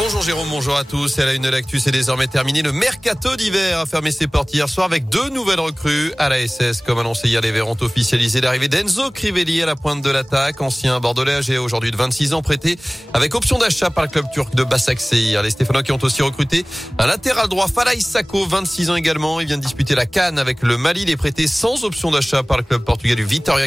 Bonjour Jérôme, bonjour à tous. À la une de l'actu, c'est désormais terminé. Le mercato d'hiver a fermé ses portes hier soir avec deux nouvelles recrues à la SS. Comme annoncé hier, les Verts ont officialisé l'arrivée d'Enzo Crivelli à la pointe de l'attaque. Ancien bordelais âgé aujourd'hui de 26 ans prêté avec option d'achat par le club turc de Bassaksehir. Hier, les Stéphanois qui ont aussi recruté un latéral droit, Falaï Sako, 26 ans également. Il vient de disputer la Cannes avec le Mali. Il est prêté sans option d'achat par le club portugais du Vitoria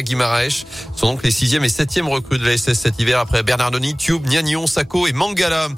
Guimarães. Ce sont donc les sixième et septième recrues de la SS cet hiver après Bernardoni, Tube, Niagnon, Sako et Mangala.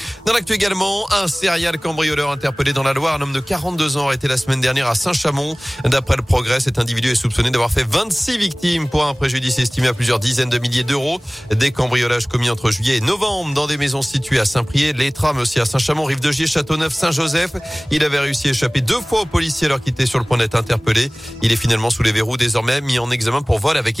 L'actu également, un serial cambrioleur interpellé dans la Loire. Un homme de 42 ans arrêté la semaine dernière à Saint-Chamond. D'après le progrès, cet individu est soupçonné d'avoir fait 26 victimes pour un préjudice estimé à plusieurs dizaines de milliers d'euros. Des cambriolages commis entre juillet et novembre dans des maisons situées à Saint-Prié, l'Étram aussi à Saint-Chamond, Rive-de-Gier, Châteauneuf, Saint-Joseph. Il avait réussi à échapper deux fois aux policiers alors qu'il était sur le point d'être interpellé. Il est finalement sous les verrous désormais mis en examen pour vol avec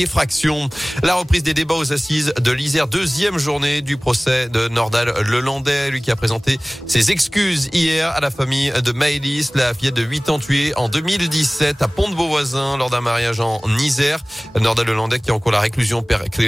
effraction. La reprise des débats aux assises de l'Isère, deuxième journée du procès de Nordal Lelandais, lui qui présenté ses excuses hier à la famille de Maëlys, la fillette de 8 ans tuée en 2017 à Pont-de-Beauvoisin lors d'un mariage en Isère. Nordal Lelandais qui a encore la réclusion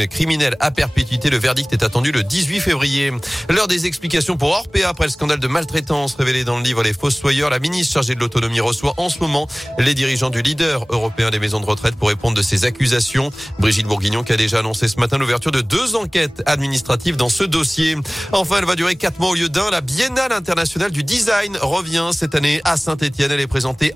criminelle à perpétuité. Le verdict est attendu le 18 février. L'heure des explications pour Orpea après le scandale de maltraitance révélé dans le livre Les Fossoyeurs. La ministre chargée de l'autonomie reçoit en ce moment les dirigeants du leader européen des maisons de retraite pour répondre de ces accusations. Brigitte Bourguignon qui a déjà annoncé ce matin l'ouverture de deux enquêtes administratives dans ce dossier. Enfin, elle va durer quatre mois au lieu La Biennale internationale du design revient cette année à Saint-Etienne. Elle est présentée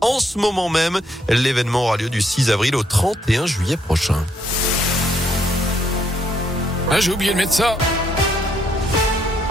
en ce moment même. L'événement aura lieu du 6 avril au 31 juillet prochain. Ah, j'ai oublié de mettre ça.